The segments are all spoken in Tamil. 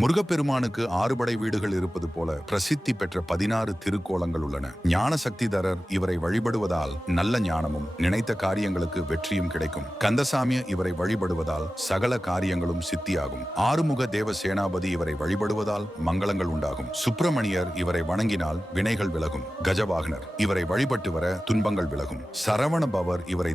முருகப்பெருமானுக்கு ஆறுபடை வீடுகள் இருப்பது போல பிரசித்தி பெற்ற பதினாறு திருக்கோலங்கள் உள்ளன. ஞான சக்திதரர் இவரை வழிபடுவதால் நல்ல ஞானமும் நினைத்த காரியங்களுக்கு வெற்றியும் கிடைக்கும். கந்தசாமி இவரை வழிபடுவதால் சகல காரியங்களும் சித்தியாகும். ஆறுமுக தேவ சேனாபதி இவரை வழிபடுவதால் மங்களங்கள் உண்டாகும். சுப்பிரமணியர் இவரை வணங்கினால் வினைகள் விலகும். கஜவாகனர் இவரை வழிபட்டு வர துன்பங்கள் விலகும். சரவண பவர் இவரை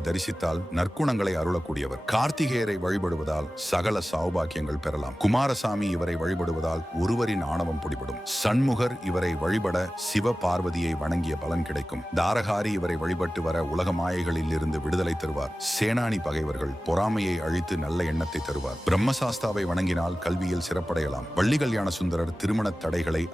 தரிசித்தால் நற்குணங்களை அருளக்கூடியவர். கார்த்திகேயரை வழிபடுவதால் சகல சௌபாக்கியங்கள் பெறலாம். குமாரசாமி இவரை வழி வழிபடுவதால் ஒருவரின் ஆணவம் பிடிபடும். சண்முகர் இவரை வழிபட சிவ பார்வதியை வணங்கிய பலன் கிடைக்கும். தாரகாரி இவரை வழிபட்டு வர உலக மாயைகளில் இருந்து விடுதலை தருவார். சேனானி பகைவர்கள் பொறாமையை அழித்து நல்ல எண்ணத்தை தருவார். பிரம்மசாஸ்தாவை வணங்கினால் கல்வியில் சிறப்படையலாம். வள்ளி கல்யாண சுந்தரர் திருமண தடைகளை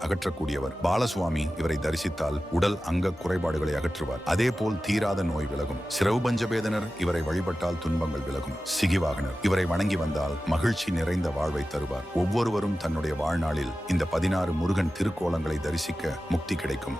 அகற்றக்கூடியவர். பாலசுவாமி இவரை தரிசித்தால் உடல் அங்க குறைபாடுகளை அகற்றுவார். அதே போல் தீராத நோய் விலகும். சிரவு பஞ்சபேதனர் இவரை வழிபட்டால் துன்பங்கள் விலகும். சிகிவாகனர் இவரை வணங்கி வந்தால் மகிழ்ச்சி நிறைந்த வாழ்வை தருவார். ஒவ்வொருவரும் தன்னுடைய வாழ்நாளில் இந்த பதினாறு முருகன் திருக்கோலங்களை தரிசிக்க முக்தி கிடைக்கும்.